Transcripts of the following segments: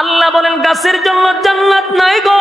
আল্লাহ বলেন, গাছের জন্য জান্নাত নাই গো।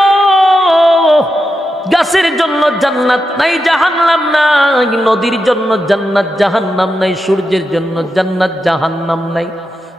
গাছের জন্য জান্নাত নাই, জাহান্নাম নাই। নদীর জন্য জান্নাত, জাহান্নাম নাই। সূর্যের জন্য জান্নাত, জাহান্নাম নাই।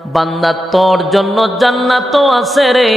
বান্দা, তোর জন্য জান্নাতও আছে রে।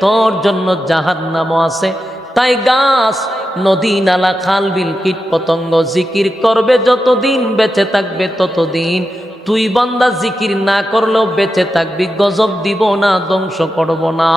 তোর জন্য জাহান্নামও আছে। তাই গাছ, নদী, নালা, খাল, বিল কীট পতঙ্গ জিকির করবে, যতদিন বেঁচে থাকবে, ততদিন তুই বান্দা জিকির না করলেও বেঁচে থাকবি, গজব দিব না, ধ্বংস করব না।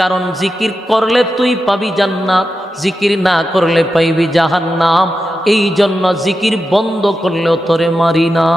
কারণ জিকির করলে তুই পাবি জান্নাত, জিকির না করলে পাইবি জাহান্নাম। এই জন্য জিকির বন্ধ করলেও তোরে মারি না।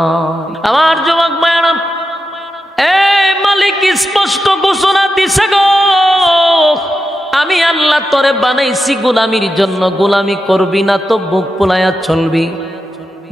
আমার যুবক মায়ারাম এই মালিক স্পষ্ট ঘোষণা দিছে গো। আমি আল্লাহ তরে বানাইছি, গোলামির জন্য গোলামি করবি না, তো বুক পোলায়া চলবি।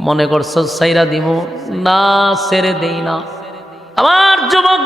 মনে করছ সাইরা দিব না, ছেড়ে দেই না। আমার যুবক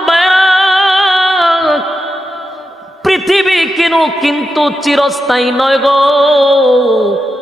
পৃথিবী কেন কিন্তু চিরস্থায়ী নয় গো।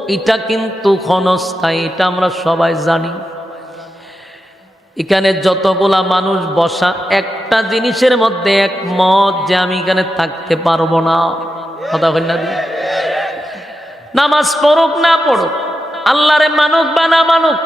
এটা কিন্তু ক্ষণস্থায়ী, এটা আমরা সবাই জানি। এখানে যতগুলা মানুষ বসা, একটা জিনিসের মধ্যে এক মত যে আমি এখানে থাকতে পারব না। কথা না? নামাজ পড়ুক না পড়ুক আল্লাহরে মানুক বা না মানুক,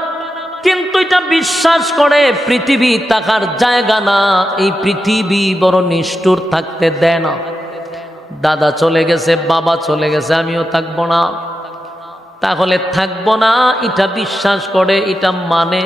কিন্তু এটা বিশ্বাস করে পৃথিবী থাকার জায়গা না, এই পৃথিবী বড় নিষ্ঠুর থাকতে দেয় না। দাদা চলে গেছে, বাবা চলে গেছে, আমিও থাকব না। তাহলে থাকব না, এটা বিশ্বাস করে, এটা মানে।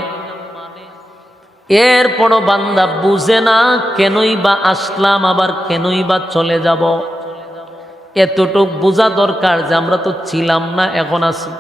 এরপরও বান্দা বুঝে না, কেনই বা আসলাম, আবার কেনই বা চলে যাব। এতটুক বোঝা দরকার যে আমরা তো ছিলাম না, এখন আছি।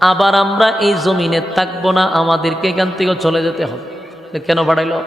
আবার আমরা এই জমিনে থাকব না, আমাদেরকে এখান থেকে চলে যেতে হবে। কেন বাড়াইল?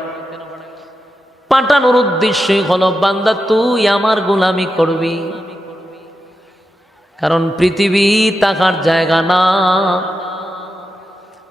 পাঠানোর উদ্দেশ্যই হলো, বান্দা, তুই আমার গোলামি করবি। কারণ পৃথিবী থাকার জায়গা না।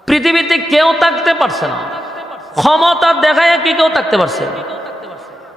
পৃথিবীতে কেউ থাকতে পারছে না। ক্ষমতা দেখায় কি কেউ থাকতে পারছে?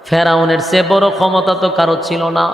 ফেরাউনের চেয়ে বড় ক্ষমতা তো কারও ছিল না।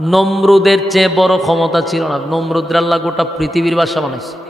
নমরুদের চেয়ে বড় ক্ষমতা ছিল না। নমরুদ্রাল্লাহ গোটা পৃথিবীর বাসা বানাইছে।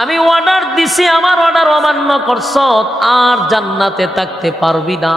আমি অর্ডার দিছি, আমার অর্ডার অমান্য করছ, আর জান্নাতে থাকতে পারবি না।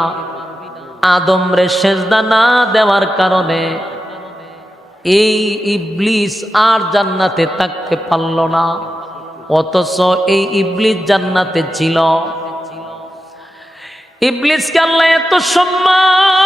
আদমরে সেজদা না দেওয়ার কারণে এই ইবলিস আর জান্নাতে থাকতে পারল না, অথচ এই ইবলিস জান্নাতে ছিল। ইবলিসকে আল্লাহ এত সম্মান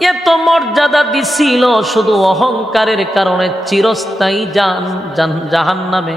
এত মর্যাদা দিছিল শুধু অহংকারের কারণে চিরস্থায়ী জান জাহান নামে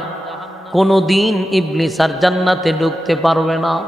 কোনোদিন ইবলিস আর জান্নাতে ঢুকতে পারবে না।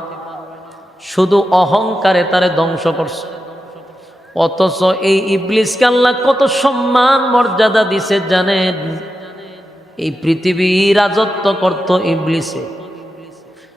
শুধু অহংকারে তারে ধ্বংস করছে। অথচ এই ইবলিসকে আল্লাহ কত সম্মান, মর্যাদা দিছে জানেন? এই পৃথিবী রাজত্ব করত ইবলিসে।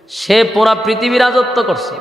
সে পুরা পৃথিবী রাজত্ব করছে।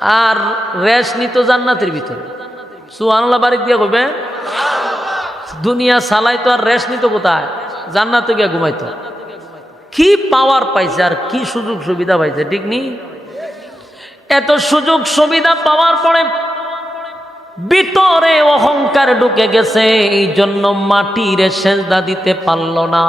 আর রেশ নিত জান্নাতের ভিতরে। সুহানুল্লাহ বাড়ি দিয়ে কবে দুনিয়া সালাই তো আর রেশ নিত কোথায়? জান্নাতে গিয়ে ঘুমাইতো। কি পাওয়ার পাইছে আর কি সুযোগ সুবিধা পাইছে, ঠিক নি? এত সুযোগ সুবিধা পাওয়ার পরে ভিতরে অহংকার ঢুকে গেছে এই জন্য মাটির সেজদা দিতে পারল না।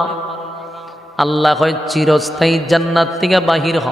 আল্লাহ হয় চিরস্থায়ী জান্নাত থেকে বাহির হ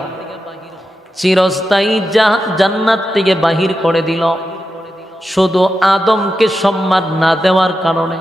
চিরস্থায়ী জান্নাত থেকে বাহির করে দিল। শুধু আদমকে সম্মান না দেওয়ার কারণে।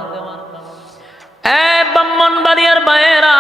এ ব্রাহ্মণ বাড়িয়ার বায়েরা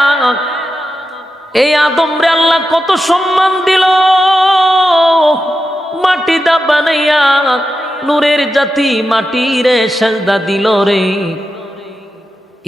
এই আদমরে আল্লাহ কত সম্মান দিল। মাটি দা বানাইয়া নূরের জাতি মাটি রে সেজদা দিল রে।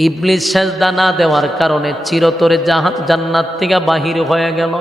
ইবলিস সেজদা না দেওয়ার কারণে চিরতরে জান্নাত থেকে বাহির হয়ে গেল।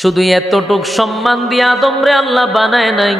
শুধু এতটুক সম্মান দিয়ে আদমরে আল্লাহ বানায় নাই।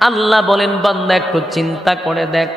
আল্লাহ বলেন, বান্দা, একটু চিন্তা করে দেখ।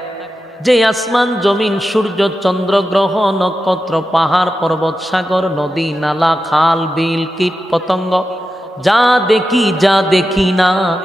যে আসমান, জমিন, সূর্য, চন্দ্র, গ্রহ, নক্ষত্র, পাহাড় পর্বত সাগর নদী, নালা, খাল, বিল, কীট, পতঙ্গ, যা দেখি যা দেখি না।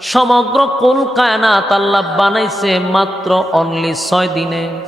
সমগ্র কুল কায়নাত আল্লাহ বানাইছে মাত্র অনলি ছয় দিনে।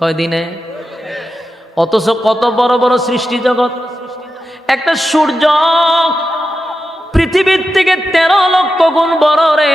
কয় দিনে? অথচ কত বড় বড় সৃষ্টি জগৎ। একটা সূর্য পৃথিবীর থেকে তেরো লক্ষ গুণ বড় রে।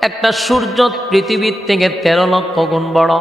একটা সূর্য পৃথিবীর থেকে তেরো লক্ষ গুণ বড়।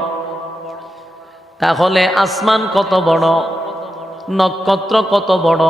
তাহলে আসমান কত বড়? নক্ষত্র কত বড়?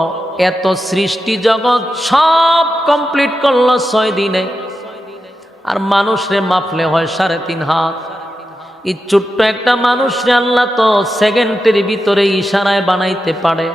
এত সৃষ্টি জগৎ সব কমপ্লিট করল ছয় দিনে। আর মানুষরে মাপলে হয় সাড়ে তিন হাত। এই ছোট্ট একটা মানুষরে আল্লাহ তো সেকেন্ডের ভিতরে ইশারায় বানাইতে পারে।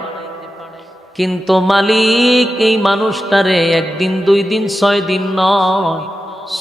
কিন্তু মালিক এই মানুষটারে একদিন, দুই দিন, ছয় দিন নয়,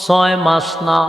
ছয় মাস না,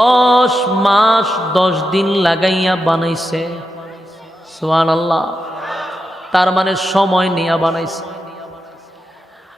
দশ মাস, দশ দিন লাগাইয়া বানাইছে। সোহান আল্লাহ তার মানে সময় নিয়ে বানাইছে।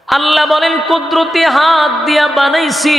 আল্লাহ বলেন, কুদরতি হাত দিয়া বানাইছি।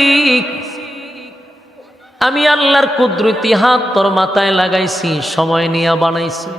আমি আল্লাহর কুদরতি হাত তোর মাথায় লাগাইছি, সময় নিয়ে বানাইছি।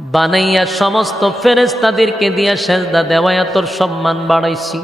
বানাইয়া সমস্ত ফেরেস্তাদেরকে দিয়া সেজদা দেওয়াইয়া তোর সম্মান বাড়াইছি।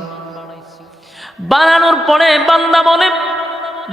বানানোর পরে বান্দা বলে,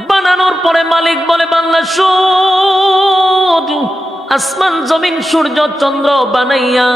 বানানোর পরে মালিক বলে বাংলা শুধু, আসমান, জমিন, সূর্য, চন্দ্র বানাইয়া,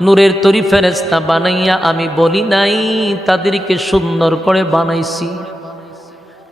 নূরের তরি ফেরেস্তা বানাইয়া আমি বলি নাই, তাদেরকে সুন্দর করে বানাইছি।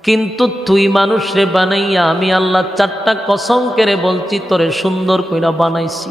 কিন্তু তুই মানুষরে বানাইয়া আমি আল্লাহ চারটা কসম কেড়ে বলছি, তোরে সুন্দর কইরা বানাইছি।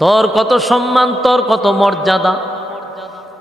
তোর কত সম্মান তোর কত মর্যাদা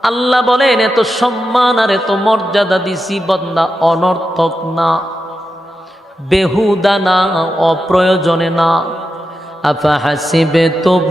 আল্লাহ বলেন এত সম্মান আর এত মর্যাদা দিছি বন্দা অনর্থক না বেহুদা না অপ্রয়োজনে না আফা হাসিবে তুম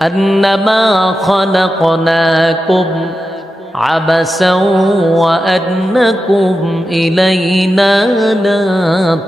أنما خلقناكم عبسا وأنكم إلينا لا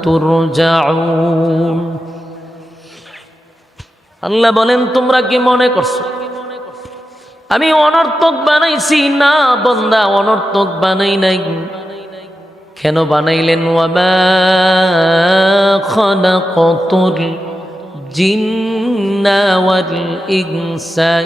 ترجعون আল্লাহ বলেন, তোমরা কি মনে করছ? আমি অনর্থক বানাইছি? না, বন্দা, অনর্থক বানাই নাই। কেন বানাইলেন?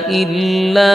ইল্লা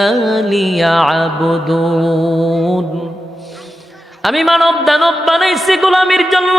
আমি মানব দানব বানাইছি গোলামির জন্য।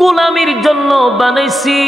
গোলামির জন্য বানাইছি।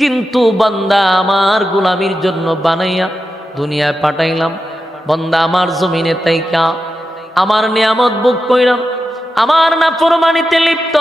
কিন্তু বান্দা আমার গোলামির জন্য বানাইয়া দুনিয়ায় পাঠাইলাম। বন্দা আমার জমিনে তাইকা, আমার নিয়ামত বুক কইরাম, আমার নাফরমানিতে লিপ্ত।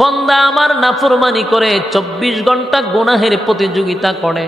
বন্দা আমার নাফরমানি করে চব্বিশ ঘণ্টা গুনাহের প্রতিযোগিতা করে।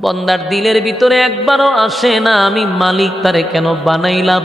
বন্দার দিলের ভিতরে একবারও আসে না, আমি মালিক তারে কেন বানাইলাম?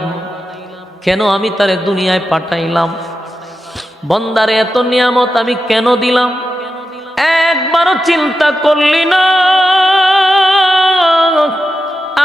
কেন আমি তারে দুনিয়ায় পাঠাইলাম? বন্দারে, এত নিয়ামত আমি কেন দিলাম? একবারও চিন্তা করলি না।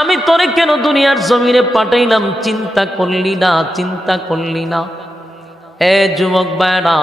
আমি তোরে কেন দুনিয়ার জমিনে পাঠাইলাম? চিন্তা করলি না, চিন্তা করলি না। এ যুবক বায়না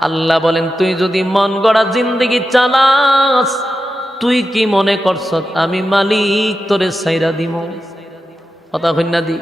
আল্লাহ বলেন, তুই যদি মন গড়া জিন্দগি চালাস, তুই কি মনে করছ, আমি মালিক তোরে সাইরা দিব? কথা কন্যা দি।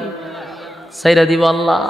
সাইরা দিব আল্লাহ।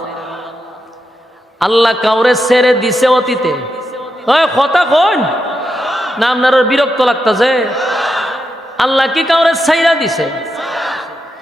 আল্লাহ কাউরে ছেড়ে দিছে অতীতে। কথা কন না, আপনার বিরক্ত লাগতেছে। আল্লাহ কি কাউরে ছাইরা দিছে?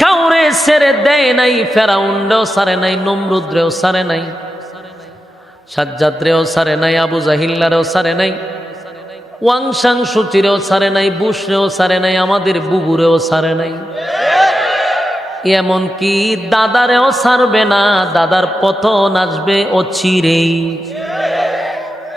কাউরে ছেড়ে দেয় নাই ফেরাউন্ডেও সারে নাই, নমরুদ্রেও সারে নাই, সাজ্জাদ্রেও সারে নাই, আবু জাহিল্লারেও সারে নাই ওয়াংসাং সুচিরেও সারে নাই বুসরেও সারে নাই, আমাদের বুবুরেও সারে নাই। এমন কি দাদারেও সারবে না, দাদার পতন আসবে ও চিরেই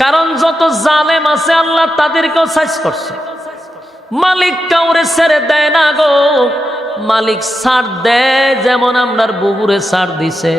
কারণ যত জালেম আছে, আল্লাহ তাদেরকেও সাইজ করছে। মালিক কাউরে ছেড়ে দেয় না গো। মালিক সার দেয়, যেমন আমরার বুবুরে সার দিছে।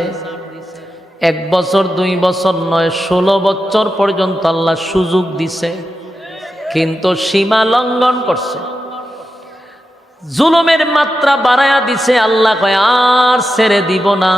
এক বছর, দুই বছর নয়, ষোলো বছর পর্যন্ত আল্লাহ সুযোগ দিছে। কিন্তু সীমা লঙ্ঘন করছে। জুলুমের মাত্রা বাড়ায়া দিছে, আল্লাহ কয়, আর ছেড়ে দিব না।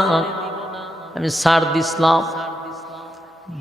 আমি সার দিসলাম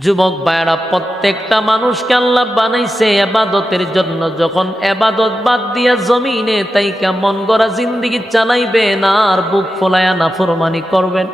যুবক বায়রা প্রত্যেকটা মানুষকে আল্লাহ বানাইছে এবাদতের জন্য। যখন এবাদত বাদ দিয়া জমিনে, তাই কেমন গড়া জিন্দিগি না আর বুক ফোলায়া না ফরমানি করবেন?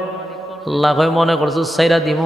আল্লাহ কয়, মনে করছ, সাইরা দিব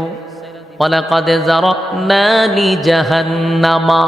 ওলাকাদে জারনালি জাহান্নামা।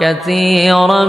كثيرا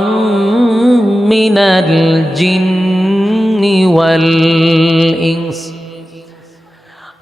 من الجن والإنس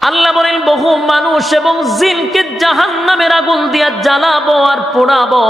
আল্লাহ বলেন বহু মানুষ এবং জিনকে জাহান নামের আগুন দিয়া জ্বালাবো আর পোড়াবো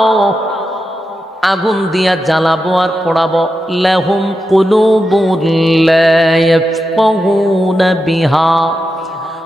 আগুন দিয়া জ্বালাবো আর পোড়াবো লাহুম কুলুবুন লা ইয়াফকাহুনা বিহা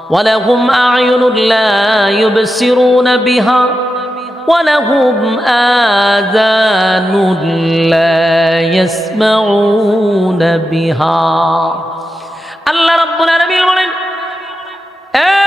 ولهم أعين لا يبصرون بها ولهم آذان لا يسمعون بها আল্লাহ রাব্বুল আলামিন বলেন এ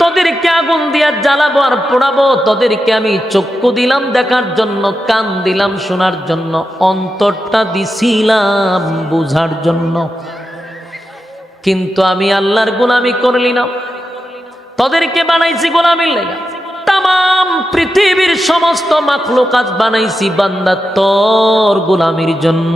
তোদেরকে আগুন দিয়া জ্বালাবো আর পোড়াবো তোদেরকে আমি চক্ষু দিলাম দেখার জন্য কান দিলাম শোনার জন্য অন্তরটা দিছিলাম বুঝার জন্য কিন্তু আমি আল্লাহর গোলামি করলি না তোদেরকে বানাইছি গোলামির লেগা তাম, পৃথিবীর সমস্ত মাখলো কাজ বানাইছি বান্দা তোর গোলামির জন্য।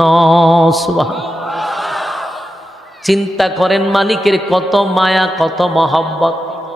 চিন্তা করেন মালিকের কত মায়া, কত মহব্বত।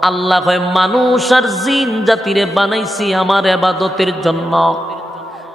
আল্লাহ হয় মানুষ আর জিন জাতিরে বানাইছি আমার এবাদতের জন্য।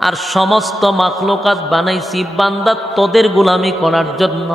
আর সমস্ত মাখলোকাত বানাইছি বান্দা তোদের গোলামি করার জন্য।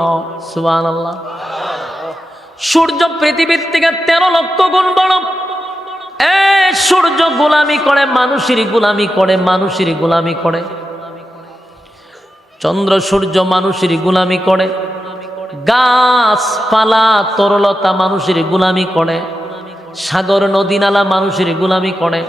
সুবান আল্লাহ সূর্য পৃথিবীর থেকে তেরো লক্ষ গুণ বড়। গোলামি করে, মানুষের গোলামি করে, মানুষের গোলামি করে। চন্দ্র, সূর্য মানুষের গোলামি করে। গাছপালা, তরলতা মানুষের গোলামি করে। সাগর, নদী, নালা মানুষের গোলামি করে।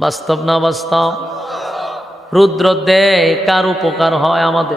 বাস্তব না বাস্তব রুদ্র দেয়, কার উপকার হয় আমাদের?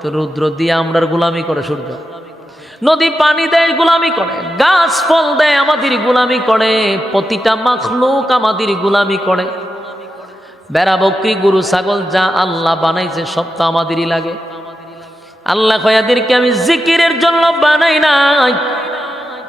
তো রুদ্র দিয়ে আমরা গোলামি করে সূর্য। নদী পানি দেয়, গোলামি করে। গাছ ফল দেয়, আমাদের গোলামি করে। প্রতিটা মাখলুক আমাদের গোলামি করে। বেড়া, বকরি, গরু, ছাগল, যা আল্লাহ বানাইছে, সব তো আমাদেরই লাগে। আল্লাহ কয়াদেরকে আমি জিকিরের জন্য বানাই নাই।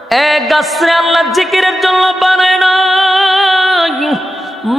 এক গাছরে আল্লাহ জিকিরের জন্য বানাই নাই।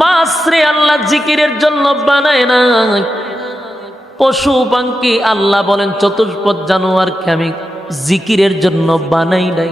মাছরে আল্লাহ জিকিরের জন্য বানায় নাই। পশু, পাঙ্কি, আল্লাহ বলেন, চতুষ্পদ জানোয়ারকে আমি জিকিরের জন্য বানাই নাই।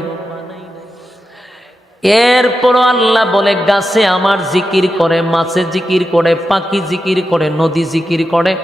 এরপরও আল্লাহ বলে, গাছে আমার জিকির করে, মাছে জিকির করে, পাখি জিকির করে, নদী জিকির করে,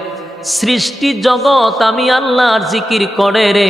সৃষ্টি জগৎ আমি আল্লাহর জিকির করে রে।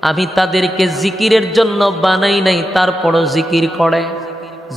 আমি তাদেরকে জিকিরের জন্য বানাই নাই, তারপরও জিকির করে।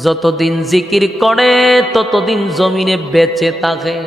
যতদিন জিকির করে, ততদিন জমিনে বেঁচে থাকে।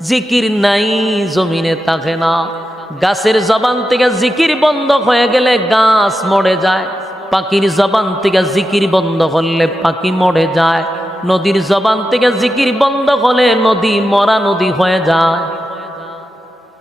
জিকির নাই, জমিনে থাকে না। গাছের জবান থেকে জিকির বন্ধ হয়ে গেলে গাছ মরে যায়। পাখির জবান থেকে জিকির বন্ধ করলে পাখি মরে যায়। নদীর জবান থেকে জিকির বন্ধ হলে নদী মরা নদী হয়ে যায়।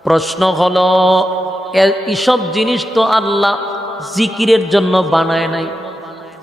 প্রশ্ন হলো এইসব জিনিস তো আল্লাহ জিকিরের জন্য বানায় নাই।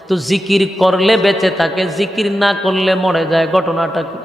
তো জিকির করলে বেঁচে থাকে, জিকির না করলে মরে যায়, ঘটনাটা কি?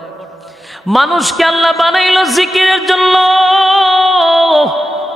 মানুষকে আল্লাহ বানাইলো জিকিরের জন্য।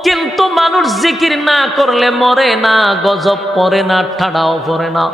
কিন্তু মানুষ জিকির না করলে মরে না, গজব পড়ে না, ঠাডাও পড়ে না।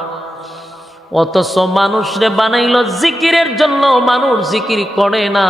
অথচ মানুষরে বানাইল জিকিরের জন্য মানুষ জিকির করে না।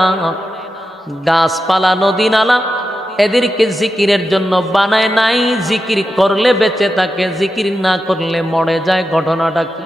গাছপালা নদী নালা এদেরকে জিকিরের জন্য বানায় নাই। জিকির করলে বেঁচে থাকে, জিকির না করলে মরে যায়। ঘটনাটা কি?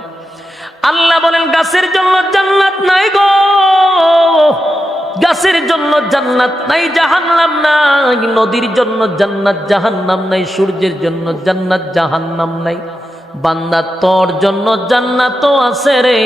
আল্লাহ বলেন, গাছের জন্য জান্নাত নাই গো। গাছের জন্য জান্নাত নাই, জাহান্নাম নাই, নদীর জন্য জান্নাত, জাহান্নাম নাই, সূর্যের জন্য জান্নাত, জাহান্নাম নাই। বান্দা, তোর জন্য জান্নাতও আছে রে,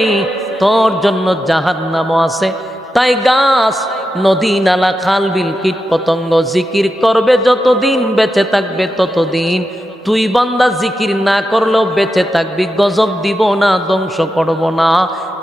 তোর জন্য জাহান্নামও আছে। তাই গাছ, নদী, নালা, খাল, বিল, কীট, পতঙ্গ জিকির করবে যতদিন, বেঁচে থাকবে ততদিন। তুই বান্দা জিকির না করলেও বেঁচে থাকবি, গজব দিব না, ধ্বংস করব না।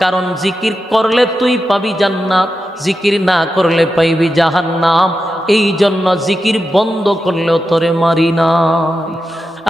কারণ জিকির করলে তুই পাবি জান্নাত, জিকির না করলে পাইবি জাহান্নাম। এই জন্য জিকির বন্ধ করলেও তোরে মারি না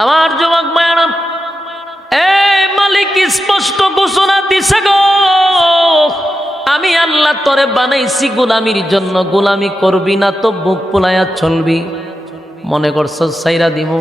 আমার যুবক মায়ারাম, এই মালিক স্পষ্ট ঘোষণা দিছে গো। আমি আল্লাহ তরে বানাইছি গোলামির জন্য, গোলামি করবি না তো বুক পোলায়া চলবি। মনে করছ, সাইরা দিব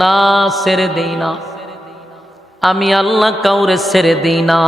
না, ছেড়ে দেই না। আমি আল্লাহ কাউরে ছেড়ে দেই না।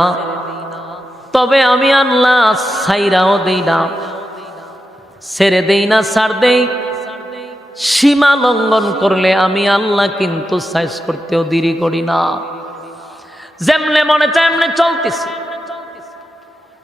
তবে আমি আল্লাহ সাইরাও দেই না, ছেড়ে দেই না, ছাড় দেই। সীমা লঙ্ঘন করলে আমি আল্লাহ কিন্তু সাইজ করতেও দেরি করি না। যেমনে মনে চায় এমনি চলতেছে।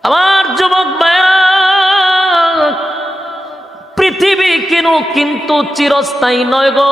আমার যুবক পৃথিবী কেন কিন্তু চিরস্থায়ী নয় গো।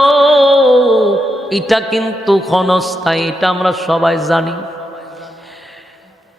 এটা কিন্তু ক্ষণস্থায়ী, এটা আমরা সবাই জানি।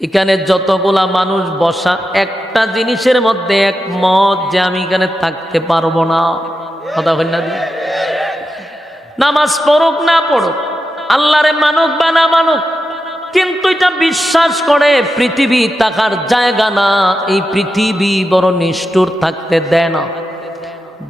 এখানে যতগুলা মানুষ বসা, একটা জিনিসের মধ্যে এক মত যে আমি এখানে থাকতে পারব না। কথা কই না নামাজ পড়ুক না পড়ুক, আল্লাহরে মানুক বা না মানুক, কিন্তু এটা বিশ্বাস করে পৃথিবী থাকার জায়গা না, এই পৃথিবী বড় নিষ্ঠুর থাকতে দেয় না।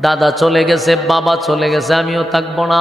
দাদা চলে গেছে, বাবা চলে গেছে, আমিও থাকব না।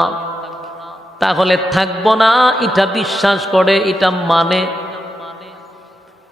তাহলে থাকব না, এটা বিশ্বাস করে, এটা মানে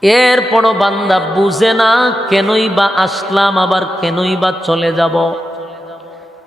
এরপরও বান্দা বুঝে না কেনই বা আসলাম, আবার কেনই বা চলে যাব।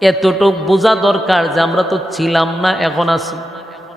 এতটুক বোঝা দরকার যে আমরা তো ছিলাম না, এখন আছি।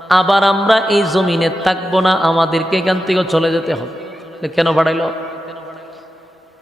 আবার আমরা এই জমিনে থাকব না, আমাদেরকে এখান থেকে চলে যেতে হবে। কেন বাড়াইল?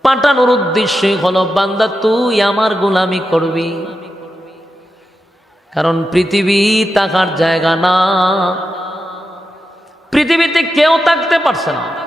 পাঠানোর উদ্দেশ্যই হলো, বান্দা, তুই আমার গোলামি করবি। কারণ পৃথিবী থাকার জায়গা না। পৃথিবীতে কেউ থাকতে পারছে না।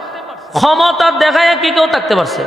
ক্ষমতা দেখায় কি কেউ থাকতে পারছে?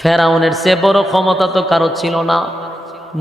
ফেরাউনের চেয়ে বড় ক্ষমতা তো কারও ছিল না।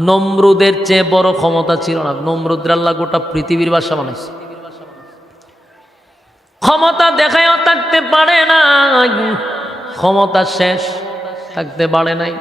নমরুদের চেয়ে বড় ক্ষমতা ছিল না। নমরুদ্রাল্লাহ গোটা পৃথিবীর বাসা বানাইছে। ক্ষমতা দেখায়ও থাকতে পারে না ক্ষমতা শেষ, থাকতে পারে নাই।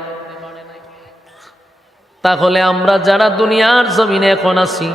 তাহলে আমরা যারা দুনিয়ার জমিনে এখন আছি,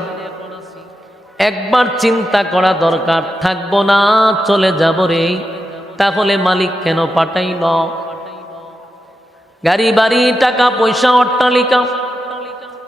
একবার চিন্তা করা দরকার, থাকব না, চলে যাব রে। তাহলে মালিক কেন পাঠাইল? গাড়ি, বাড়ি, টাকা, পয়সা, অট্টালিকা।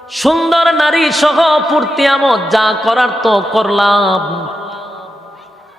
সুন্দর নারী সহ পূর্তি আমদ, যা করার তো করলাম।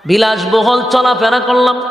বিলাসবহল চলাফেরা করলাম।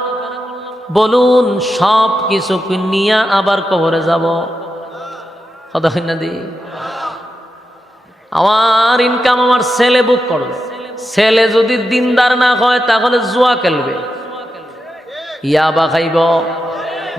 বলুন, সব কিছু নিয়ে আবার কবরে যাব। দি? আমার ইনকাম আমার ছেলে বুক করবে। ছেলে যদি দিনদার না হয়, তাহলে জুয়া খেলবে। ইয়াবা খাইব,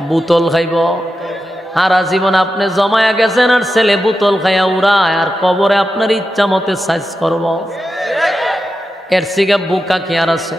বুতল খাইব। সারা জীবন আপনি জমায়া গেছেন আর ছেলে বুতল খাইয়া উড়ায়, আর কবরে আপনার ইচ্ছা মতে সাইজ করব। এর সিগা বুকা কি আর আছে?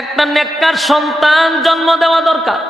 একটা নেককার সন্তান জন্ম দেওয়া দরকার।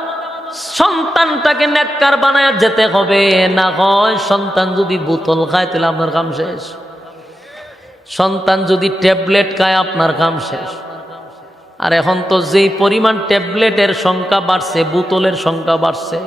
সন্তানটাকে নেককার বানায় যেতে হবে, না হয় সন্তান যদি বোতল খায়, তাহলে আপনার কাম শেষ। সন্তান যদি ট্যাবলেট খায়, আপনার কাম শেষ। আর এখন তো যেই পরিমাণ ট্যাবলেটের সংখ্যা বাড়ছে, বোতলের সংখ্যা বাড়ছে,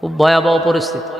খুব ভয়াবহ পরিস্থিতি।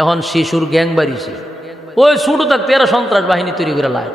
এখন শিশুর গ্যাং বাড়িছে ওই ছোট থাকতে এরা সন্ত্রাস বাহিনী তৈরি করে লায়।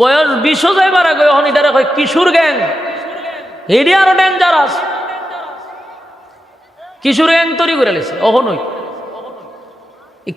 বয়স বিশ যাইবার আগে এখন এটা কয় কিশোর গ্যাং। এটি আরও ডেঞ্জারাস কিশোর গ্যাং তৈরি করে লেছে, অহনই।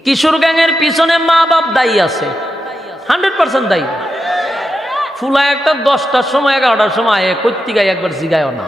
কিশোর গ্যাংয়ের পিছনে মা বাপ দায়ী আছে। হান্ড্রেড পার্সেন্ট দায়ী। ফুলা একটা দশটার সময়, এগারোটার সময় আয়ে কৈত্তিকায় একবার জিগায় না।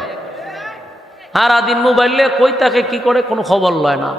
সারাদিন মোবাইলে কই তাকে কি করে কোনো খবর লয় না।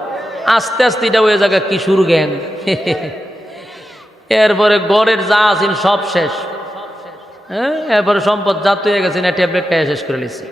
আস্তে আস্তে এটা ওই জায়গা কিশোর গ্যাং। এরপরে গড়ের যা আছেন সব শেষ। হ্যাঁ এরপরে সম্পদ জাত হয়ে গেছে, না ট্যাবলেট খাইয়া শেষ করে নিছে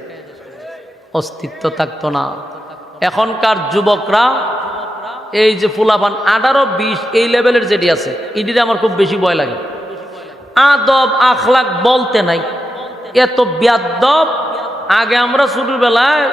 অস্তিত্ব থাকতো না। এখনকার যুবকরা, এই যে ফুলাপান, আঠারো, বিশ, এই লেভেলের যেটি আছে, এটিতে আমার খুব বেশি ভয় লাগে। আদব, আখলাক বলতে নাই। এত ব্যাদব। আগে আমরা ছোটবেলায়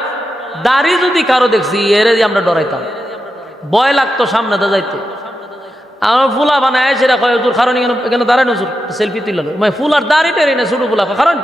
দাড়ি যদি কারও দেখছি, এরে আমরা ডরাইতাম। ভয় লাগতো সামনে দা যাইতে। আমার ফুলা বানায় সেটা কয় তোর কারণ এখানে নজুর। সেলফি তুললো মানে ফুলার দাড়ি টেরি না, ছোট ফুলা। কারণ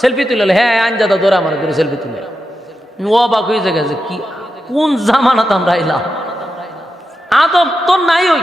সেলফি তুললো হ্যাঁ আনজাদা ধরে আমার ধরে সেলফি তুলে। ও বাক হয়ে গেছে কি কোন জামানাত আমরা এলাম? আদব তো নাই ওই।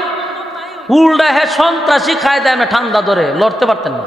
উল্টা হ্যাঁ সন্ত্রাসী খায় দেয় ঠান্ডা ধরে, লড়তে পারতেন না।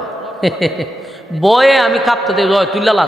বয়ে আমি কাঁপতে দেব তুইলালা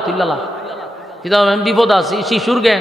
আমি বিপদ আছি, শিশুর গ্যাং।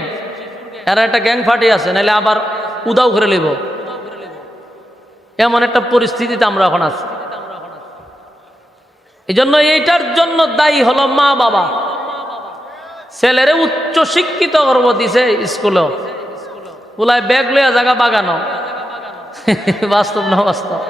এরা একটা গ্যাং ফাটি আছে, নাহলে আবার উদাও করে লইব। এমন একটা পরিস্থিতিতে আমরা এখন আছি। এই জন্য এইটার জন্য দায়ী হলো মা বাবা। ছেলেরে উচ্চ শিক্ষিত করব দিছে স্কুলে ওলায় ব্যাগ লইয়া জায়গা বাগানো। বাস্তব না বাস্তব?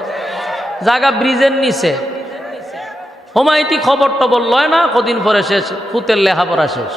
জায়গা ব্রিজের নিচে। হোমাইটি খবর টবর লয় না, কদিন পরে শেষ, ফুতের লেখাপড়া শেষ।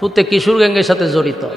ফুতে কিশোর গ্যাংয়ের সাথে জড়িত।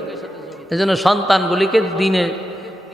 এই জন্য সন্তানগুলিকে দিনে,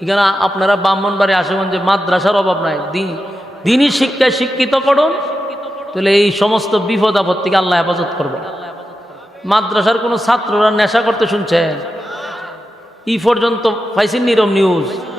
এখানে আপনারা ব্রাহ্মণবাড়ি, আশেগঞ্জে মাদ্রাসার অভাব নাই। দিন, দিনই শিক্ষায় শিক্ষিত করুন, তাহলে এই সমস্ত বিপদ আপদ থেকে আল্লাহ হেফাজত করবে মাদ্রাসার কোনো ছাত্ররা নেশা করতে শুনছেন? ই পর্যন্ত পাইছেন নিরম নিউজ।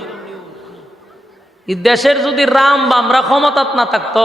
দেশের যদি রাম বামরা ক্ষমতাত না থাকতো,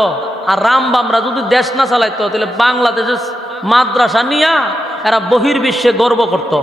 আর রাম বামরা যদি দেশ না চালাইতো, তাহলে বাংলাদেশের মাদ্রাসা নিয়া এরা বহির্বিশ্বে গর্ব করত।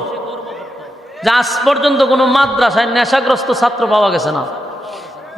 যে আজ পর্যন্ত কোনো মাদ্রাসায় নেশাগ্রস্ত ছাত্র পাওয়া গেছে না।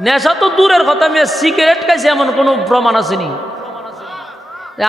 নেশা তো দূরের কথা, আমি সিগারেট খাইছি এমন কোনো প্রমাণ আসেনি।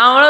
আমরা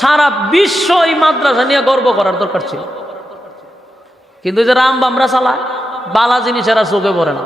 সারা বিশ্ব এই মাদ্রাসা নিয়ে গর্ব করার দরকার ছিল। কিন্তু যে রাম বামরা চালায়, বালা জিনিস এরা চোখে পড়ে না।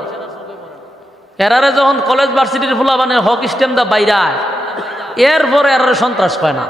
এরারে যখন কলেজ ভার্সিটির ফুলা মানে হক স্ট্যান্ড বাইরায়, এরপরে এরারে সন্ত্রাস পায় না।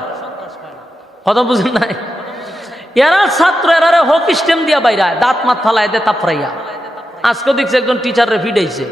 কথা বুঝেন নাই? এরা ছাত্র এরারে হক স্টেম দিয়া বাইরায়, দাঁত মাত ফালায় দে তাপড়াইয়া আজকে দেখছি একজন টিচারে ফিডাইছে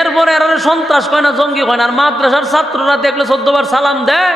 এরপরে এরারে সন্ত্রাস কয় না, জঙ্গি কয় না। আর মাদ্রাসার ছাত্ররা দেখলে চোদ্দবার সালাম দেয়,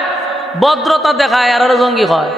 ভদ্রতা দেখায় এরারে জঙ্গি হয়।